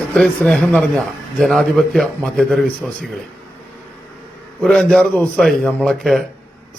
എത്രയും സ്നേഹം നിറഞ്ഞ ജനാധിപത്യ മതേതര വിശ്വാസികളെ. ഒരു അഞ്ചാറ് ദിവസമായി നമ്മളൊക്കെ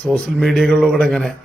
സോഷ്യൽ മീഡിയകളിലൂടെ ഇങ്ങനെ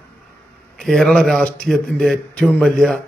കേരള രാഷ്ട്രീയത്തിന്റെ ഏറ്റവും വലിയ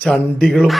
ചണ്ടികളും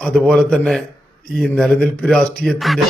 അതുപോലെ തന്നെ ഈ നിലനിൽപ്പ് രാഷ്ട്രീയത്തിന്റെ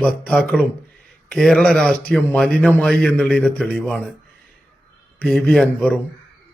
വക്താക്കളും കേരള രാഷ്ട്രീയം മലിനമായി എന്നുള്ളതിന്റെ തെളിവാണ് പി വി അൻവറും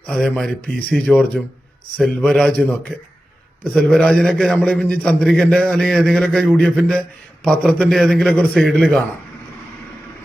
അതേമാതിരി പി സി ജോർജും സെൽവരാജും ഒക്കെ. ഇപ്പൊ സെൽവരാജിനൊക്കെ നമ്മൾ ഇനി ചന്ദ്രികന്റെ അല്ലെങ്കിൽ ഏതെങ്കിലുമൊക്കെ യു ഡി എഫിന്റെ പത്രത്തിന്റെ ഏതെങ്കിലുമൊക്കെ ഒരു സൈഡിൽ കാണാം.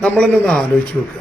നമ്മൾ തന്നെ ഒന്ന് ആലോചിച്ച് നോക്കുക.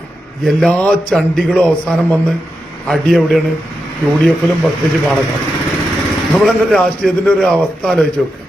എല്ലാ ചണ്ടികളും അവസാനം വന്ന് അടി എവിടെയാണ്? യു ഡി എഫിലും പ്രത്യേകിച്ച് പാണക്കാട്. നമ്മൾ തന്നെ രാഷ്ട്രീയത്തിന്റെ ഒരു അവസ്ഥ ആലോചിച്ച് നോക്കുക.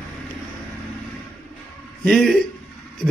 ഈ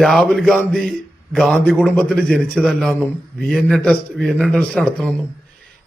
രാഹുൽ ഗാന്ധി ഗാന്ധി കുടുംബത്തിൽ ജനിച്ചതല്ല എന്നും D N A test D N A test നടത്തണമെന്നും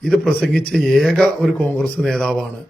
ഇത് പ്രസംഗിച്ച ഏക ഒരു കോൺഗ്രസ് നേതാവാണ്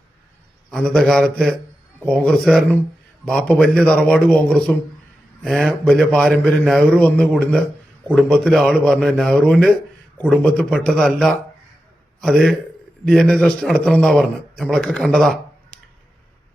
അന്നത്തെ കാലത്തെ കോൺഗ്രസ്സുകാരനും ബാപ്പ വലിയ തറവാട് കോൺഗ്രസും വലിയ പാരമ്പര്യം നെഹ്റു വന്ന് കൂടുന്ന കുടുംബത്തിലെ ആൾ പറഞ്ഞു നെഹ്റുവിന്റെ കുടുംബത്തിൽ പെട്ടതല്ല. അത് ഡി എൻ എ ടെസ്റ്റ് നടത്തണം എന്നാ പറഞ്ഞു. നമ്മളൊക്കെ കണ്ടതാ.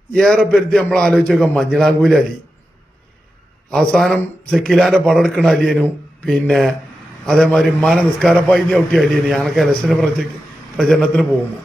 ഏറെ പെരുത്തി നമ്മൾ ആലോചിച്ച് നോക്കാം മഞ്ഞളാങ്കൂലി അലി അവസാനം സെക്കിലാന്റെ പടമെടുക്കണ അലിയനും പിന്നെ അതേമാതിരി ഉമ്മാനെ നിസ്കാരപ്പായി ഔട്ടി അലിയനും ഞാനൊക്കെ ഇലക്ഷന് പ്രച പ്രചരണത്തിന് പോകുമ്പോൾ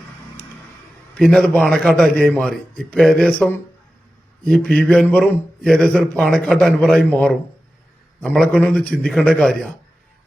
പിന്നെ അത് പാണക്കാട്ട് അലിയായി മാറി. ഇപ്പൊ ഏകദേശം ഈ പി വി അൻവറും ഏകദേശം ഒരു പാണക്കാട്ട് അൻവറായി മാറും. നമ്മളൊക്കെ ചിന്തിക്കേണ്ട കാര്യമാണ്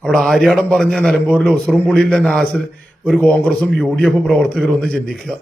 അവിടെ ആര്യാടം പറഞ്ഞ നിലമ്പൂരിൽ ഒസറും പുളിയിലെ നാസിൽ ഒരു കോൺഗ്രസും യു ഡി എഫ് പ്രവർത്തകരും ഒന്ന് ചിന്തിക്കുക.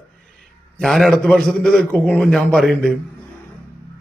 ഞാൻ അടുത്ത വർഷത്തിന്റെ നോക്കുമ്പോൾ ഞാൻ പറയുന്നുണ്ട്.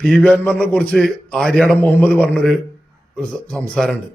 പി വി അൻവറിനെ കുറിച്ച് ആര്യാടം മുഹമ്മദ് പറഞ്ഞൊരു സംസാരമുണ്ട്.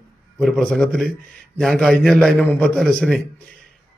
ഒരു പ്രസംഗത്തിൽ ഞാൻ കഴിഞ്ഞല്ല അതിന് മുമ്പത്തെ ഇലക്ഷന്.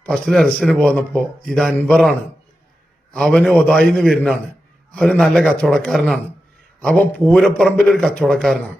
ഫസ്റ്റിൽ ഇലക്ഷന് പോന്നപ്പോൾ ഇത് അൻവറാണ്. അവന് ഒതായിന്ന് വരുന്നതാണ്. അവന് നല്ല കച്ചവടക്കാരനാണ്. അവൻ പൂരപ്പറമ്പിലൊരു കച്ചവടക്കാരനാണ്.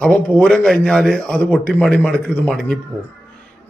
അവൻ പൂരം കഴിഞ്ഞാൽ അത് പൊട്ടിമടി മടക്കരുത് മടങ്ങിപ്പോവും.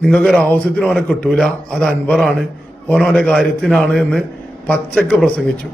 നിങ്ങൾക്കൊരു ആവശ്യത്തിന് അവനെ കിട്ടൂല. അത് അൻവറാണ്. ഓനോന്റെ കാര്യത്തിനാണ് എന്ന് പച്ചക്ക് പ്രസംഗിച്ചു.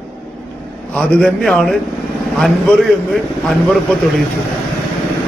അത് തന്നെയാണ് അൻവർ എന്ന് അൻവർ ഇപ്പൊ തെളിയിച്ചു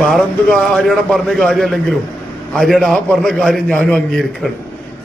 വേറെന്ത് ആര്യയുടെ പറഞ്ഞ കാര്യമല്ലെങ്കിലും ആര്യട ആ പറഞ്ഞ കാര്യം ഞാനും അംഗീകരിക്കുകയാണ്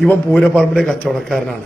ഇവൻ പൂരപ്പറമ്പിലെ കച്ചവടക്കാരനാണ്.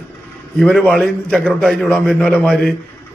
ഇവർ വളയും ചക്രവട്ടായി ചൂടാൻ വരുന്ന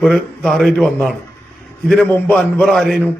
ഒരു താറേറ്റ് വന്നാണ്. ഇതിനു മുമ്പ് അൻവർ ആരേനു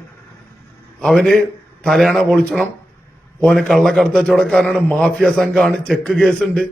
അവന് തലയണ പൊളിച്ചണം. ഓന് കള്ളക്കടത്ത് കച്ചവടക്കാരനാണ് മാഫിയ സംഘമാണ് ചെക്ക് കേസുണ്ട്.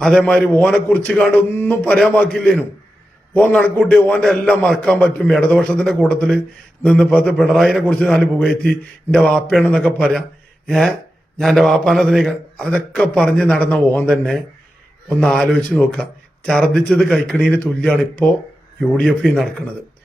അതേമാതിരി ഓനെ കുറിച്ച് കാണ്ട് ഒന്നും പറയാൻ ബാക്കിയില്ലേനു ഓൻ കണക്കൂട്ടി ഓന്റെ എല്ലാം മറക്കാൻ പറ്റും. ഇടതുപക്ഷത്തിന്റെ കൂട്ടത്തിൽ നിന്നിപ്പത്ത് പിണറായിനെ കുറിച്ച് നാല് പുകയത്തി എന്റെ വാപ്പയാണെന്നൊക്കെ പറയാം. ഏ? ഞാൻ എന്റെ വാപ്പാനെ സ്നേഹിക്കാം അതൊക്കെ പറഞ്ഞ് നടന്ന ഓൻ തന്നെ ഒന്ന് ആലോചിച്ച് നോക്കുക ഛർദ്ദിച്ചത് കഴിക്കണീന് തുല്യമാണ് ഇപ്പോ യു ഡി എഫ് നടക്കുന്നത്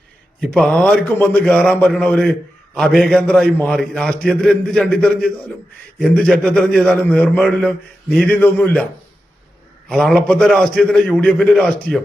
ഇപ്പൊ ആർക്കും വന്ന് കയറാൻ പറ്റണ ഒരു അഭയകേന്ദ്രമായി മാറി. രാഷ്ട്രീയത്തിൽ എന്ത് ചണ്ടിത്തരം ചെയ്താലും എന്ത് ചട്ടത്തരം ചെയ്താലും നേർമകളിലും നീതിയൊന്നുമില്ല അതാണല്ലോ ഇപ്പോഴത്തെ രാഷ്ട്രീയത്തിന്റെ യു ഡി എഫിന്റെ രാഷ്ട്രീയം.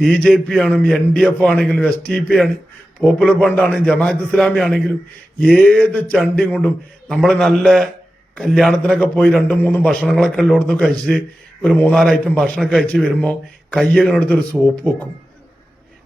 ബി ജെ പി ആണെങ്കിലും എൻ ഡി എഫ് ആണെങ്കിലും എസ് ടി പി ആണ് പോപ്പുലർ ഫണ്ടാണെങ്കിലും ജമാഅത്ത് ഇസ്ലാമി ആണെങ്കിലും ഏത് ചണ്ടിയും കൊണ്ടും നമ്മൾ നല്ല കല്യാണത്തിനൊക്കെ പോയി രണ്ടും മൂന്നും ഭക്ഷണങ്ങളൊക്കെ എല്ലായിടത്തും കഴിച്ച് ഒരു മൂന്നാൽ ഐറ്റം ഭക്ഷണം കഴിച്ച് വരുമ്പോൾ കയ്യകനെടുത്ത് ഒരു സോപ്പ് വെക്കും.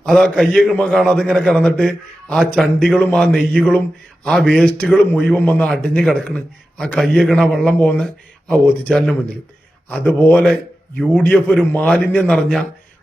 അത് ആ കയ്യകുമ്പോ കാണാതെ അതിങ്ങനെ കിടന്നിട്ട് ആ ചണ്ടികളും ആ നെയ്യുകളും ആ വേസ്റ്റുകളും മുഴുവൻ വന്ന് അടിഞ്ഞു കിടക്കണ്. ആ കയ്യകണ വെള്ളം പോകുന്ന ആ ഓതിച്ചാലിന് മുന്നിൽ അതുപോലെ യു ഡി എഫ് ഒരു മാലിന്യം നിറഞ്ഞ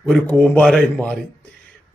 ഒരു കൂമ്പാരായി മാറി.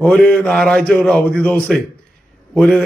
ഒരു ഞായറാഴ്ച ഒരു അവധി ദിവസേ ഒരു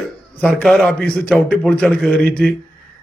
സർക്കാർ ഓഫീസ് ചവിട്ടി പൊളിച്ചാണ് കയറിയിട്ട്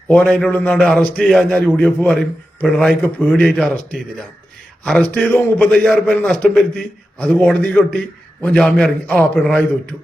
ഓൻ ഉള്ളിൽ നിന്നാണ്ട് അറസ്റ്റ് ചെയ്യാഞ്ഞാൽ യു ഡി എഫ് പറയും പിണറായിക്ക് പേടിയായിട്ട് അറസ്റ്റ് ചെയ്തില്ല. അറസ്റ്റ് ചെയ്തോ മുപ്പത്തയ്യായിരം രൂപ നഷ്ടം വരുത്തി അത് കോടതി കൊട്ടി ഓൻ ജാമ്യം ഇറങ്ങി. ആ പിണറായി തോറ്റു.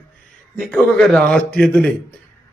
നിങ്ങൾക്കൊക്കെ രാഷ്ട്രീയത്തിലേ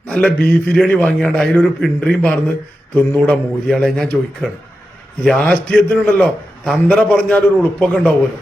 നല്ല ബീഫ് ബിരിയാണി വാങ്ങിയാണ്ട് അതിലൊരു പിണ്ടറിയും പറഞ്ഞ് തിന്നൂടെ മൂരിയാളെ ഞാൻ ചോദിക്കുകയാണ് രാഷ്ട്രീയത്തിനുണ്ടല്ലോ തന്ത്രം പറഞ്ഞാലൊരു ഉളുപ്പൊക്കെ ഉണ്ടാവുമല്ലോ.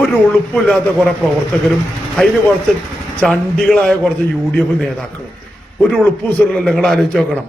ഒരു ഉളുപ്പില്ലാത്ത കുറെ പ്രവർത്തകരും അതിന് കുറച്ച് ചണ്ടികളായ കുറച്ച് യു ഡി എഫ് നേതാക്കളും. ഒരു ഉളുപ്പൂസറല്ലോ നിങ്ങൾ ആലോചിച്ച് നോക്കണം.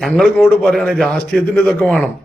ഞങ്ങൾ ഇങ്ങോട്ട് പറയുകയാണെങ്കിൽ രാഷ്ട്രീയത്തിന്റെ ഇതൊക്കെ വേണം.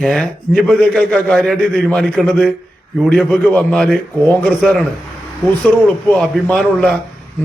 ഏഹ് ഇനിയിപ്പോൾ ഇതൊക്കെ കാര്യമായിട്ട് തീരുമാനിക്കേണ്ടത് യു ഡി എഫ് വന്നാൽ കോൺഗ്രസ്സുകാരാണ്. ഉസറ് ഉളുപ്പും അഭിമാനമുള്ള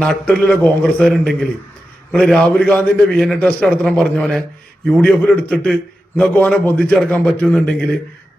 നട്ടലുള്ള കോൺഗ്രസ്സുകാരുണ്ടെങ്കിൽ നിങ്ങൾ രാഹുൽ ഗാന്ധിന്റെ വി എൻ എ ടെസ്റ്റ് നടത്തണം പറഞ്ഞ പോലെ യു ഡി എഫിൽ എടുത്തിട്ട് നിങ്ങൾക്ക് ഓനെ പൊന്തിച്ചടക്കാൻ പറ്റുമെന്നുണ്ടെങ്കിൽ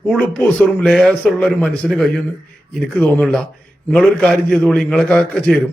ഉളുപ്പ് ഉസറും ലേസുള്ള ഒരു മനുഷ്യന് കഴിയുമെന്ന് എനിക്ക് തോന്നുന്നില്ല. നിങ്ങളൊരു കാര്യം ചെയ്തോളി നിങ്ങളൊക്കെ ചേരും.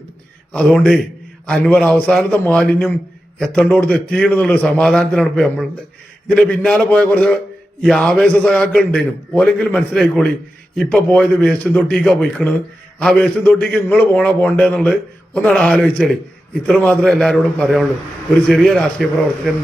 അതുകൊണ്ട് അൻവർ അവസാനത്തെ മാലിന്യം എത്തേണ്ടോടത്ത് എത്തിയിരുന്നുള്ള സമാധാനത്തിനാണ് ഇപ്പോൾ നമ്മളുണ്ട്. ഇതിന്റെ പിന്നാലെ പോയ കുറച്ച് ഈ ആവേശ സഹാക്കൾ ഉണ്ടേനും ഓലെങ്കിലും മനസ്സിലായിക്കോളി. ഇപ്പൊ പോയത് വേസ്റ്റും തൊട്ടിക്കാ പോയിക്കണത്. ആ വേസ്റ്റും തൊട്ടിക്ക് നിങ്ങൾ പോണോ പോണ്ടേ എന്നുള്ളത് ഒന്നാണ് ആലോചിച്ചടി ഇത്ര മാത്രമേ എല്ലാവരോടും പറയാനുള്ളൂ. ഒരു ചെറിയ രാഷ്ട്രീയ പ്രവർത്തകൻ